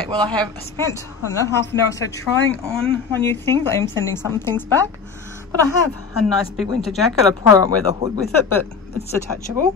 Okay, well I have spent, I don't know, half an hour or so trying on my new things. I am sending some things back. But I have a nice big winter jacket. I probably won't wear the hood with it, but it's detachable.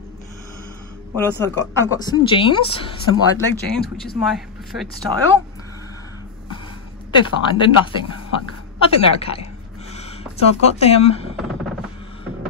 What else have I've got? I've got some jeans, some wide leg jeans, which is my preferred style. They're fine, they're nothing. Like, I think they're okay. So I've got them.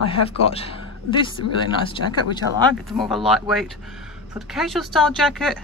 I have got this really nice jacket, which I like. It's more of a lightweight sort of casual style jacket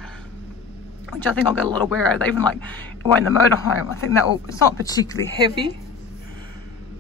which I think I'll get a lot of wear out of, even like away in the motorhome. I think that will, it's not particularly heavy,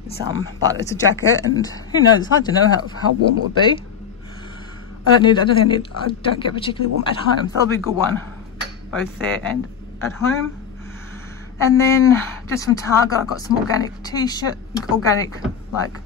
it's, um, but it's a jacket and who knows, it's hard to know how, how warm it would be. I don't need, I don't think I need, I don't get particularly warm at home, so that'll be a good one, both there and at home. And then just from Target, I got some organic t-shirt, organic like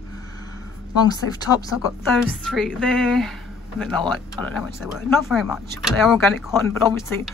long sleeve tops. I've got those three there. I think they're like, I don't know how much they were, not very much, but they are organic cotton, but obviously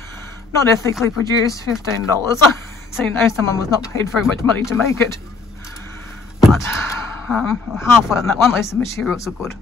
not ethically produced, $15. so you know someone was not paid very much money to make it. But um, halfway on that one, at least the materials are good.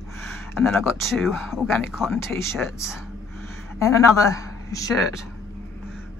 And then I got two organic cotton t-shirts and another shirt,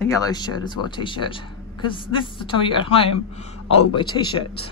a yellow shirt as well, t-shirt. Because this is the time year at home, I'll wear t-shirts.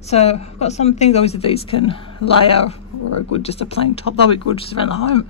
So I've got some things, obviously these can layer or are good just a plain top. They'll be good just around the home,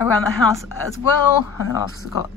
around the house as well. And then I've also got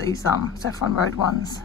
these um, Saffron Road ones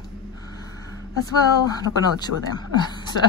as well. I've got another two of them. so,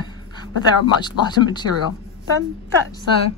but they're a much lighter material than that. So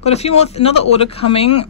got a few more, another order coming.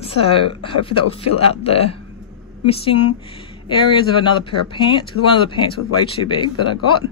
So hopefully that will fill out the missing areas of another pair of pants because one of the pants was way too big that I got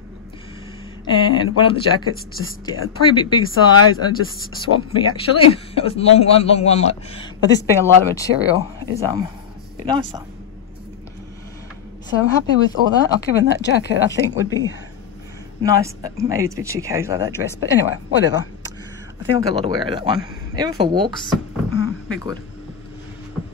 and one of the jackets just yeah probably a bit big size and it just swamped me actually it was long one long one like but this being a lighter material is um a bit nicer so I'm happy with all that. I'll give him that jacket I think would be nice. Maybe it's a bit too casual that dress, but anyway, whatever. I think I'll get a lot of wear out of that one. Even for walks, mm, be good.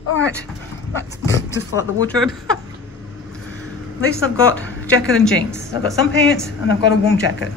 All right, let's just like the wardrobe. At least I've got jacket and jeans. I've got some pants and I've got a warm jacket.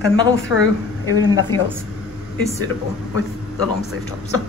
Can muddle through even if nothing else is suitable with the long sleeve top. So.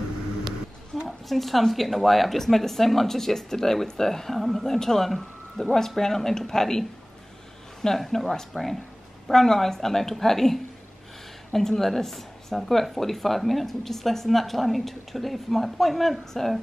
since time's getting away, I've just made the same lunch as yesterday with the um, lentil and the rice bran and lentil patty. No, not rice bran. Brown rice and lentil patty and some lettuce. So I've got about 45 minutes, which is less than that till I need to, to leave for my appointment. So I'm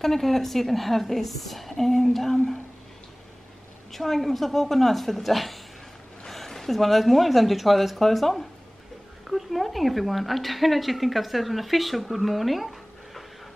gonna go sit and have this and um, try and get myself organised for the day. this is one of those mornings I'm to try those clothes on. Good morning everyone. I don't actually think I've said an official good morning.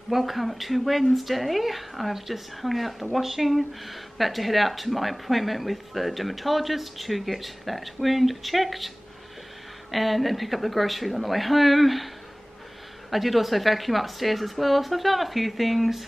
Welcome to Wednesday. I've just hung out the washing. About to head out to my appointment with the dermatologist to get that wound checked and then pick up the groceries on the way home. I did also vacuum upstairs as well, so I've done a few things.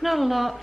Not a lot.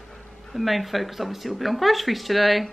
The main focus obviously will be on groceries today.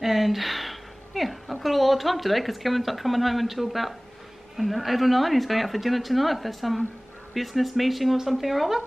And yeah, I've got all the time today because Kevin's not coming home until about, know, 8 or 9. He's going out for dinner tonight for some business meeting or something or other.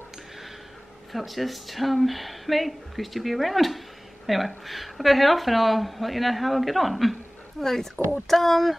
So it's just um, me, used to be around. anyway, I'll go head off and I'll let you know how I get on. That's all done.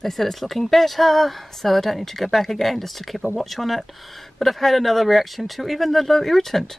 They said it's looking better, so I don't need to go back again just to keep a watch on it. But I've had another reaction to even the low irritant.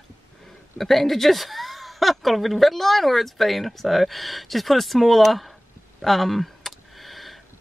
The bandages, I've got a red line where it's been. So just put a smaller um,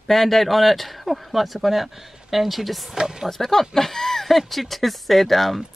band-aid on it. Oh, lights have gone out. And she just, oh, lights back on. she just said um,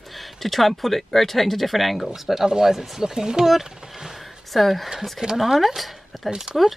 to try and put it, rotate into different angles, but otherwise it's looking good. So let's keep an eye on it, but that is good.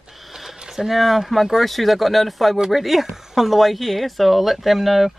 So now my groceries I got notified were ready on the way here, so I'll let them know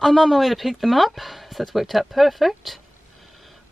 I'm on my way to pick them up. So that's worked out perfect.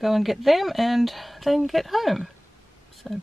Go and get them and then get home. So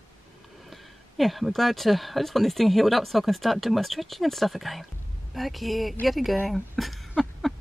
yeah, I'm glad to, I just want this thing healed up so I can start doing my stretching and stuff again. Back here yet again.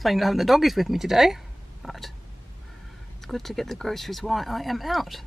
Funny not having the doggies with me today, but it's good to get the groceries while I am out.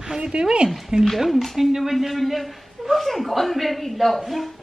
How are you doing? Hello, hello, hello, hello. It wasn't gone very long.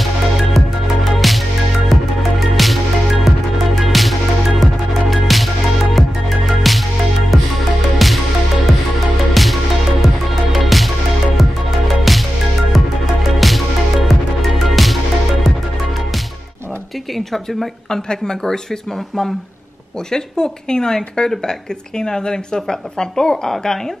Interrupted my unpacking my groceries. My mum, well, she actually brought Kenai and Coda back because Kenai let himself out the front door again.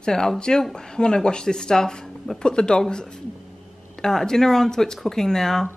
So I'll do, I want to wash this stuff. I put the dogs uh, dinner on, so it's cooking now.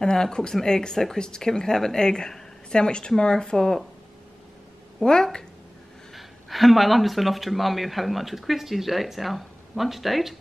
And then I'll cook some eggs so Chris, Kevin can have an egg sandwich tomorrow for work. And my alarm just went off to remind me of having lunch with Christy today. It's our lunch date.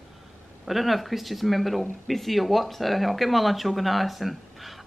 I don't know if Christy's remembered or busy or what, so I'll get my lunch organised and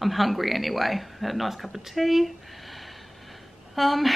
I'm hungry anyway. Had a nice cup of tea. Um,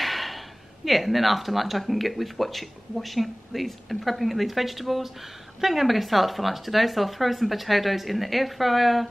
yeah, and then after lunch I can get with watching, washing these and prepping these vegetables. I think I'm going to make a salad for lunch today, so I'll throw some potatoes in the air fryer.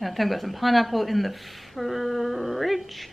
And I think I've got some pineapple in the fridge.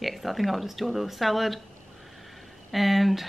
Yeah, so I think I'll just do a little salad. And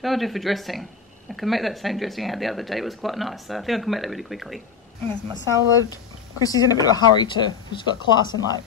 what I'll do for dressing? I can make that same dressing out the other day. It was quite nice, so I think I can make that really quickly. And there's my salad. Chrissy's in a bit of a hurry too. She's got class in like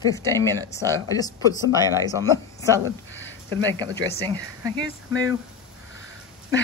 15 minutes, so I just put some mayonnaise on the salad to make up the dressing. Here's Moo. Do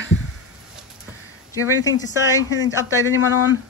you have anything to say? Anything to update anyone on?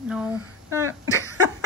No. No?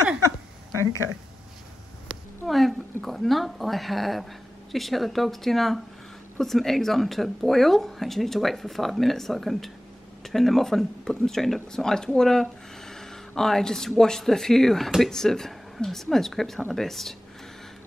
okay. Well, I've gotten up. I have dished out the dog's dinner, put some eggs on to boil. I actually need to wait for five minutes so I can turn them off and put them straight into some iced water. I just washed a few bits of, oh, some of those crepes aren't the best.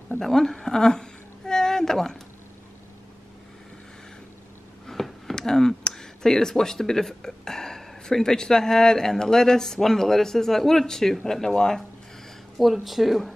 Like that one. Uh, and that one. Um, so you just washed a bit of fruit and veg that I had and the lettuce. One of the lettuces, I ordered two. I don't know why. Ordered two.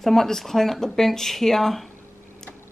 So I might just clean up the bench here.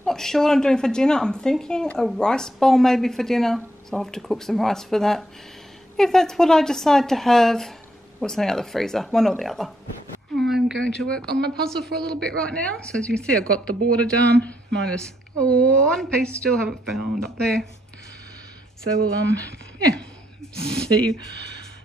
Not sure what I'm doing for dinner. I'm thinking a rice bowl maybe for dinner. So I'll have to cook some rice for that. If that's what I decide to have. What's in the other freezer? One or the other. I'm going to work on my puzzle for a little bit right now. So as you can see, I've got the border done. Minus one piece still haven't found up there. So we'll, um, yeah, see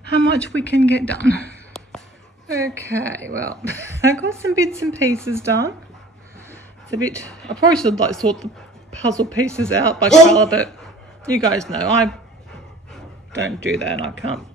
how much we can get done. Okay, well, I've got some bits and pieces done. It's a bit, I probably should like sort the puzzle pieces out by colour, but you guys know I don't do that and I can't.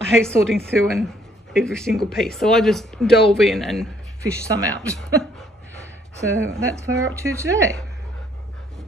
I hate sorting through and every single piece, so I just delve in and fish some out. so that's where we're up to today.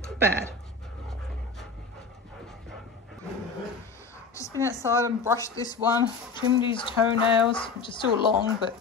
Not bad. Just been outside and brushed this one, trimmed toenails, which are still long, but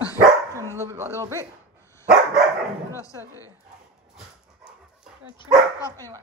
a little bit by a little bit. What else did I do? Anyway.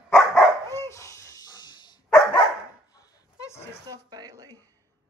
That's just off Bailey.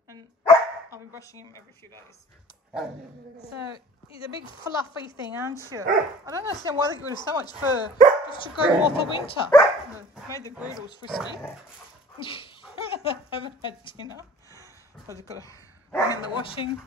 And I've been brushing him every few days. So he's a big fluffy thing, aren't you? I don't understand why they got so much fur just to go more for winter. They made the Groodles frisky. Haven't had dinner. So I've got to bring in the washing.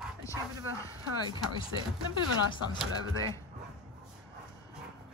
Actually, a bit of a, oh, can't really see it. A bit of a nice sunset over there.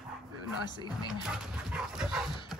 A bit of a nice evening.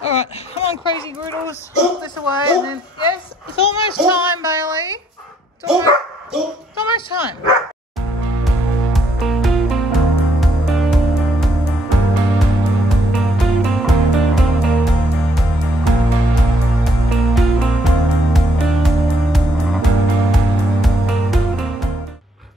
All right, come on, crazy griddles. Put this away and then, yes, it's almost time, Bailey. It's almost, it's almost time.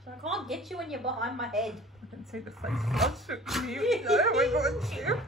So I can't get you when you're behind my head. I can see the face flush at you. No, we got you.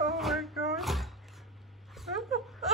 Oh my god. I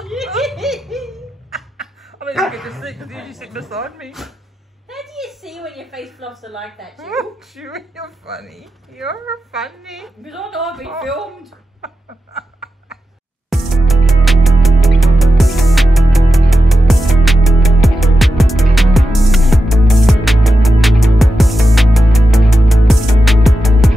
don't even get to see because you usually sit beside me. How do you see when your face fluffs are like that, Chew? Oh, Chewy, you're funny. You're funny. Because I know I've been filmed.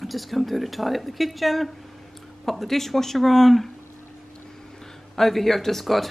I've just come through to tidy up the kitchen. pop the dishwasher on. Over here I've just got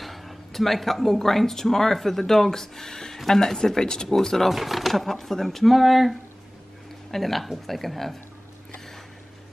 to make up more grains tomorrow for the dogs and that's the vegetables that I'll chop up for them tomorrow and an apple they can have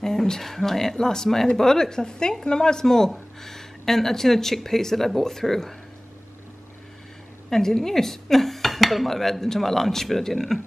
and my last of my antibiotics I think and I might have some more and a tin of chickpeas that I bought through and didn't use I thought I might have added them to my lunch but I didn't